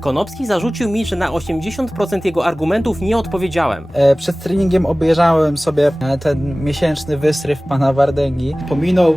Konopski zarzucił mi, że na 80% jego argumentów nie odpowiedziałem. E, Przed treningiem obejrzałem sobie e, ten miesięczny wystryw pana Wardęgi. Pominął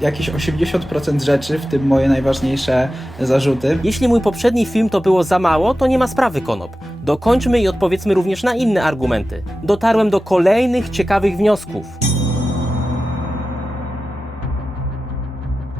jakieś 80% rzeczy, w tym moje najważniejsze zarzuty. Jeśli mój poprzedni film to było za mało, to nie ma sprawy, Konop. Dokończmy i odpowiedzmy również na inne argumenty. Dotarłem do kolejnych ciekawych wniosków.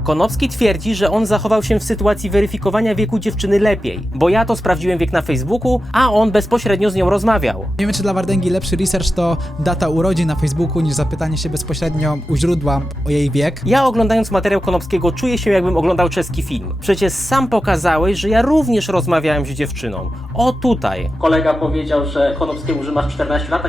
Konopski twierdzi, że on zachował się w sytuacji weryfikowania wieku dziewczyny lepiej, bo ja to sprawdziłem wiek na Facebooku, a on bezpośrednio z nią rozmawiał. Nie wiem, czy dla Wardęgi lepszy research to data urodzin na Facebooku niż zapytanie się bezpośrednio u źródła o jej wiek. Ja oglądając materiał Konopskiego czuję się jakbym oglądał czeski film. Przecież sam pokazałeś, że ja również rozmawiałem z dziewczyną. O tutaj. Kolega powiedział, że Konopskiemu, że masz 14 lat, a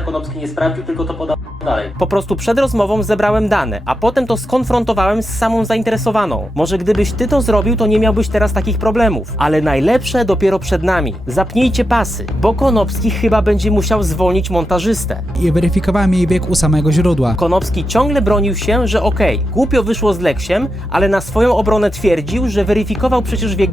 Konopski nie sprawdził, tylko to podał dalej. Po prostu przed rozmową zebrałem dane, a potem to skonfrontowałem z samą zainteresowaną. Może gdybyś ty to zrobił, to nie miałbyś teraz takich problemów. Ale najlepsze dopiero przed nami. Zapnijcie pasy, bo Konopski chyba będzie musiał zwolnić montażystę. I weryfikowałem jej wiek u samego źródła. Konopski ciągle bronił się, że okej, głupio wyszło z Leksiem, ale na swoją obronę twierdził, że weryfikował przecież wiek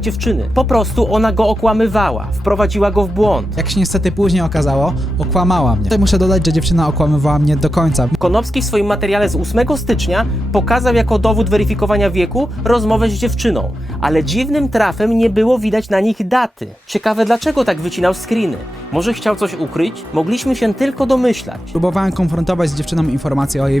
dziewczyny. Po prostu ona go okłamywała, wprowadziła go w błąd. Jak się niestety później okazało, okłamała mnie. Tutaj muszę dodać, że dziewczyna okłamywała mnie do końca. Konopski w swoim materiale z 8 stycznia pokazał jako dowód weryfikowania wieku rozmowę z dziewczyną, ale dziwnym trafem nie było widać na nich daty. Ciekawe dlaczego tak wycinał screeny. Może chciał coś ukryć? Mogliśmy się tylko domyślać. Próbowałem konfrontować z dziewczyną informacje o jej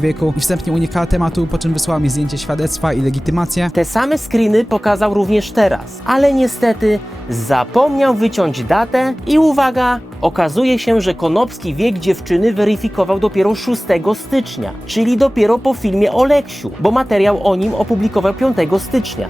wieku i wstępnie unikała tematu, po czym wysłała mi zdjęcie świadectwa i legitymację. Te same screeny pokazał również teraz, ale niestety zapomniał wyciąć datę i uwaga, okazuje się, że Konopski wiek dziewczyny weryfikował dopiero 6 stycznia, czyli dopiero po filmie o Leksiu, bo materiał o nim opublikował 5 stycznia.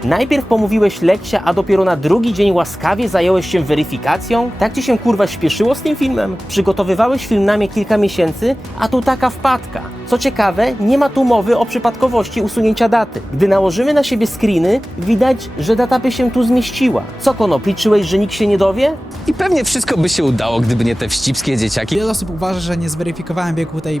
Najpierw pomówiłeś Leksia, a dopiero na drugi dzień łaskawie zająłeś się weryfikacją? Tak ci się kurwa śpieszyło z tym filmem? Przygotowywałeś film na mnie kilka miesięcy, a tu taka wpadka. Co ciekawe, nie ma tu mowy o przypadkowości usunięcia daty. Gdy nałożymy na siebie screeny, widać, że data by się tu zmieściła. Co Konop, liczyłeś, że nikt się nie dowie? I pewnie wszystko by się udało, gdyby nie te wścibskie dzieciaki. Wiele osób uważa, że nie zweryfikowałem wieku tej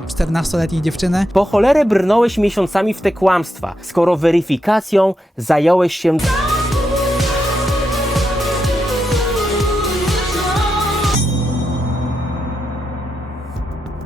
14-letniej dziewczyny. Po cholerę brnąłeś miesiącami w te kłamstwa, skoro weryfikacją zająłeś się...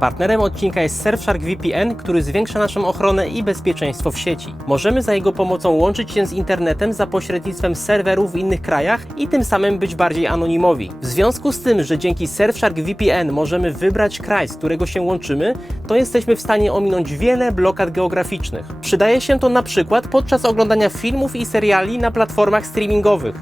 Partnerem odcinka jest Surfshark VPN, który zwiększa naszą ochronę i bezpieczeństwo w sieci. Możemy za jego pomocą łączyć się z internetem za pośrednictwem serwerów w innych krajach i tym samym być bardziej anonimowi. W związku z tym, że dzięki Surfshark VPN możemy wybrać kraj, z którego się łączymy, to jesteśmy w stanie ominąć wiele blokad geograficznych. Przydaje się to na przykład podczas oglądania filmów i seriali na platformach streamingowych.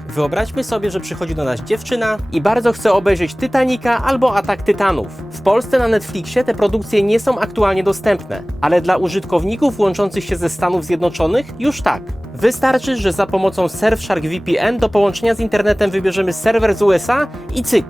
Wyobraźmy sobie, że przychodzi do nas dziewczyna i bardzo chce obejrzeć Titanica albo Atak Tytanów. W Polsce na Netflixie te produkcje nie są aktualnie dostępne, ale dla użytkowników łączących się ze Stanów Zjednoczonych już tak. Wystarczy, że za pomocą Surfshark VPN do połączenia z internetem wybierzemy serwer z USA i cyk.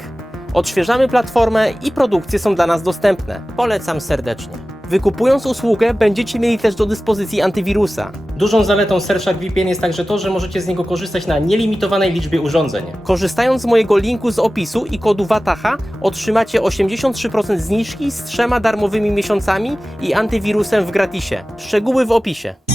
Odświeżamy platformę i produkcje są dla nas dostępne. Polecam serdecznie. Wykupując usługę, będziecie mieli też do dyspozycji antywirusa. Dużą zaletą Surfshark VPN jest także to, że możecie z niego korzystać na nielimitowanej liczbie urządzeń. Korzystając z mojego linku z opisu i kodu WATAHA otrzymacie 83% zniżki z trzema darmowymi miesiącami i antywirusem w gratisie. Szczegóły w opisie.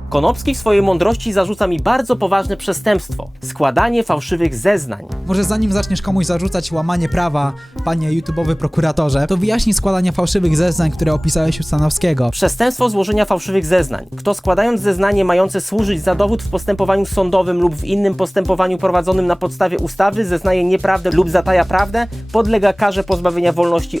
Konopski w swojej mądrości zarzuca mi bardzo poważne przestępstwo składanie fałszywych zeznań. Może zanim zaczniesz komuś zarzucać łamanie prawa, panie YouTube'owy prokuratorze, to wyjaśnij składanie fałszywych zeznań, które opisałeś u Stanowskiego. Przestępstwo złożenia fałszywych zeznań. Kto składając zeznanie mające służyć za dowód w postępowaniu sądowym lub w innym postępowaniu prowadzonym na podstawie ustawy zeznaje nieprawdę lub zataja prawdę, podlega karze pozbawienia wolności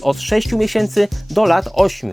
od 6 miesięcy do lat 8.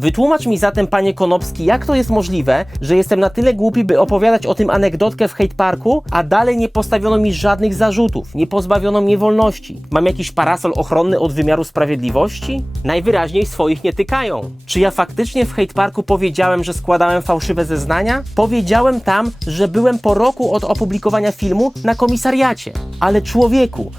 Wytłumacz mi zatem, panie Konopski, jak to jest możliwe, że jestem na tyle głupi, by opowiadać o tym anegdotkę w hate parku, a dalej nie postawiono mi żadnych zarzutów, nie pozbawiono mnie wolności. Mam jakiś parasol ochronny od wymiaru sprawiedliwości? Najwyraźniej swoich nie tykają. Czy ja faktycznie w hate parku powiedziałem, że składałem fałszywe zeznania? Powiedziałem tam, że byłem po roku od opublikowania filmu na komisariacie. Ale człowieku,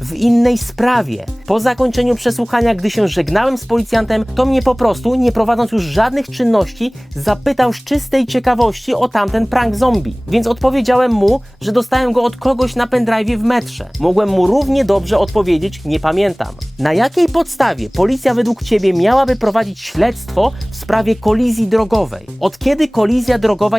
w innej sprawie. Po zakończeniu przesłuchania, gdy się żegnałem z policjantem, to mnie po prostu, nie prowadząc już żadnych czynności, zapytał z czystej ciekawości o tamten prank zombie. Więc odpowiedziałem mu, że dostałem go od kogoś na pendrive w metrze. Mogłem mu równie dobrze odpowiedzieć, nie pamiętam. Na jakiej podstawie policja według ciebie miałaby prowadzić śledztwo w sprawie kolizji drogowej? Od kiedy kolizja drogowa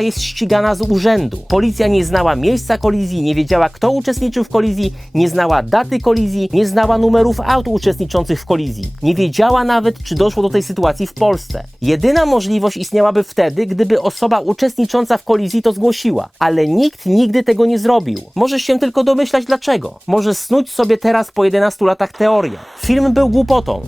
jest ścigana z urzędu? Policja nie znała miejsca kolizji, nie wiedziała kto uczestniczył w kolizji, nie znała daty kolizji, nie znała numerów aut uczestniczących w kolizji. Nie wiedziała nawet, czy doszło do tej sytuacji w Polsce. Jedyna możliwość istniałaby wtedy, gdyby osoba uczestnicząca w kolizji to zgłosiła, ale nikt nigdy tego nie zrobił. Możesz się tylko domyślać dlaczego. Może snuć sobie teraz po 11 latach teorię. Film był głupotą.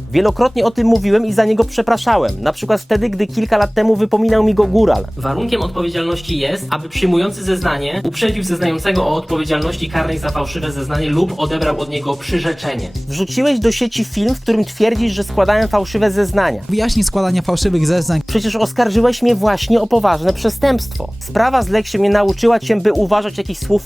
Wielokrotnie o tym mówiłem i za niego przepraszałem. Na przykład wtedy, gdy kilka lat temu wypominał mi go góral. Warunkiem odpowiedzialności jest, aby przyjmujący zeznanie uprzedził zeznającego o odpowiedzialności karnej za fałszywe zeznanie lub odebrał od niego przyrzeczenie. Wrzuciłeś do sieci film, w którym twierdzisz, że składałem fałszywe zeznania. Wyjaśni składania fałszywych zeznań, Przecież oskarżyłeś mnie właśnie o poważne przestępstwo. Sprawa z Leksią mnie nauczyła cię, by uważać, jakich słów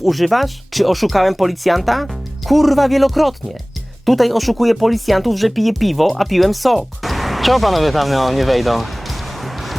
używasz? Czy oszukałem policjanta? Kurwa, wielokrotnie. Tutaj oszukuję policjantów, że piję piwo, a piłem sok. Czemu panowie tam no, nie wejdą?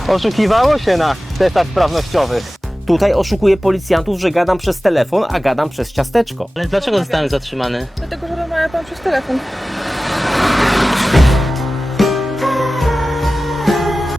Oszukiwało się na testach sprawnościowych. Tutaj oszukuję policjantów, że gadam przez telefon, a gadam przez ciasteczko. Ale dlaczego zostałem zatrzymany? Dlatego, że rozmawia pan przez telefon.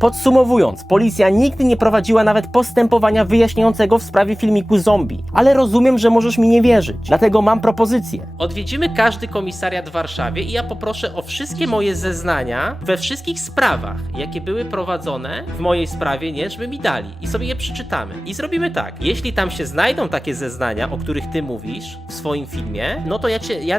Podsumowując, policja nigdy nie prowadziła nawet postępowania wyjaśniającego w sprawie filmiku zombie. Ale rozumiem, że możesz mi nie wierzyć. Dlatego mam propozycję. Odwiedzimy każdy komisariat w Warszawie i ja poproszę o wszystkie moje zeznania we wszystkich sprawach, jakie były prowadzone w mojej sprawie, nie, żeby mi dali. I sobie je przeczytamy. I zrobimy tak. Jeśli tam się znajdą takie zeznania, o których ty mówisz w swoim filmie, no to ja, cię, ja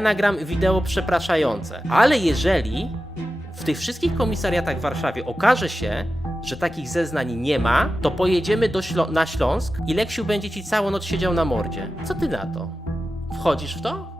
nagram wideo przepraszające. Ale jeżeli w tych wszystkich komisariatach w Warszawie okaże się, że takich zeznań nie ma, to pojedziemy do Ślą- na Śląsk i Leksiu będzie ci całą noc siedział na mordzie. Co ty na to? Wchodzisz w to?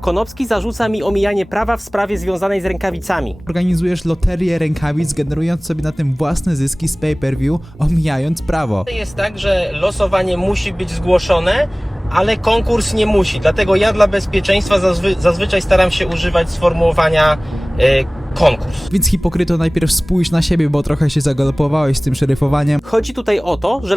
Konopski zarzuca mi omijanie prawa w sprawie związanej z rękawicami. organizujesz loterię rękawic, generując sobie na tym własne zyski z pay-per-view, omijając prawo. Jest tak, że losowanie musi być zgłoszone, ale konkurs nie musi. Dlatego ja dla bezpieczeństwa zazwy- zazwyczaj staram się używać sformułowania e, konkurs. Więc hipokryto najpierw spójrz na siebie, bo trochę się zagalopowałeś z tym szeryfowaniem. Chodzi tutaj o to, że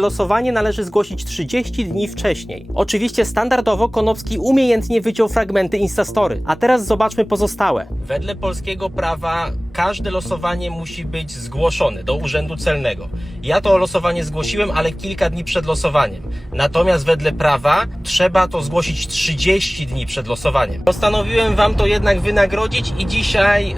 losowanie należy zgłosić 30 dni wcześniej. Oczywiście standardowo Konopski umiejętnie wyciął fragmenty Instastory, a teraz zobaczmy pozostałe. Wedle polskiego prawa każde losowanie musi być zgłoszone do Urzędu Celnego. Ja to losowanie zgłosiłem, ale kilka dni przed losowaniem. Natomiast wedle prawa trzeba to zgłosić 30 dni przed losowaniem. Postanowiłem Wam to jednak wynagrodzić i dzisiaj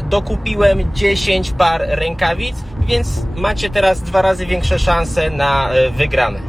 dokupiłem 10 par rękawic, więc macie teraz dwa razy większe szanse na e, wygrane.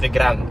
Wygrany.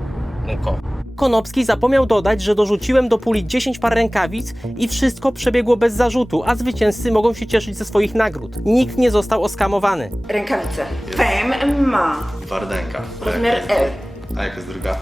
Konopski zapomniał dodać, że dorzuciłem do puli 10 par rękawic i wszystko przebiegło bez zarzutu, a zwycięzcy mogą się cieszyć ze swoich nagród. Nikt nie został oskamowany. Rękawice. Fame MMA. Wardenka. Rozmiar L. A jaka jest druga?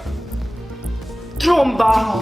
Trąba.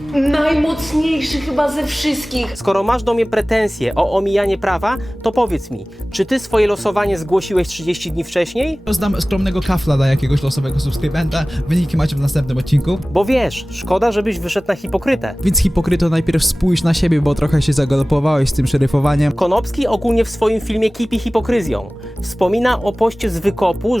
Najmocniejszy chyba ze wszystkich. Skoro masz do mnie pretensje o omijanie prawa, to powiedz mi, czy ty swoje losowanie zgłosiłeś 30 dni wcześniej? Rozdam skromnego kafla dla jakiegoś losowego subskrybenta. Wyniki macie w następnym odcinku. Bo wiesz, szkoda, żebyś wyszedł na hipokrytę. Więc hipokryto najpierw spójrz na siebie, bo trochę się zagalopowałeś z tym szeryfowaniem. Konopski ogólnie w swoim filmie kipi hipokryzją. Wspomina o poście z wykopu,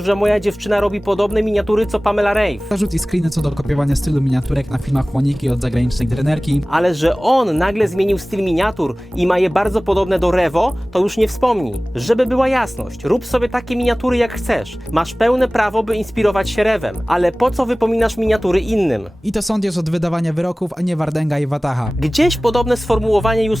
że moja dziewczyna robi podobne miniatury co Pamela Rave. Zarzut i screeny co do kopiowania stylu miniaturek na filmach chłoniki od zagranicznej trenerki. Ale że on nagle zmienił styl miniatur i ma je bardzo podobne do Revo, to już nie wspomni. Żeby była jasność, rób sobie takie miniatury jak chcesz. Masz pełne prawo, by inspirować się Rewem, ale po co wypominasz miniatury innym? I to sąd jest od wydawania wyroków, a nie Wardęga i Wataha. Gdzieś podobne sformułowanie już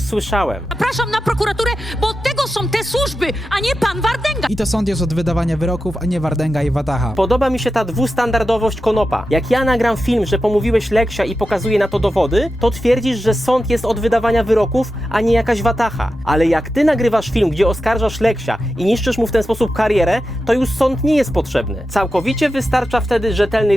słyszałem. Zapraszam na prokuraturę, bo tego są te służby, a nie pan Wardęga. I to sąd jest od wydawania wyroków, a nie Wardęga i Wataha. Podoba mi się ta dwustandardowość Konopa. Jak ja nagram film, że pomówiłeś Leksia i pokazuję na to dowody, to twierdzisz, że sąd jest od wydawania wyroków, a nie jakaś watacha. Ale jak ty nagrywasz film, gdzie oskarżasz Leksia i niszczysz mu w ten sposób karierę, to już sąd nie jest potrzebny. Całkowicie wystarcza wtedy rzetelny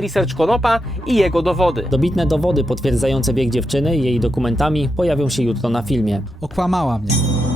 research Konopa i jego dowody. Dobitne dowody potwierdzające bieg dziewczyny i jej dokumentami pojawią się jutro na filmie. Okłamała mnie.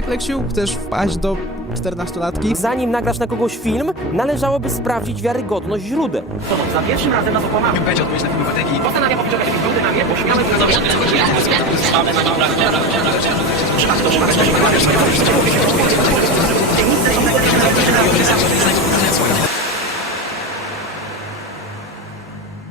Tak, Leksiu? Chcesz wpaść do 14-latki? Zanim nagrasz na kogoś film, należałoby sprawdzić wiarygodność źródeł. To za pierwszym razem nas okłamamy. Będzie odpowiedź na film obciągać jakieś brudy na mnie, bo śmiałem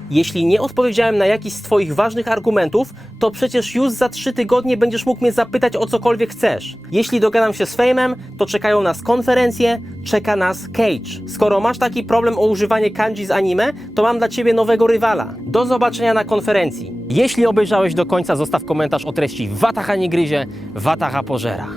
Jeśli nie odpowiedziałem na jakiś z Twoich ważnych argumentów, to przecież już za trzy tygodnie będziesz mógł mnie zapytać o cokolwiek chcesz. Jeśli dogadam się z Fejmem, to czekają nas konferencje, czeka nas Cage. Skoro masz taki problem o używanie kanji z anime, to mam dla Ciebie nowego rywala. Do zobaczenia na konferencji. Jeśli obejrzałeś do końca, zostaw komentarz o treści Wataha nie gryzie, Wataha pożera.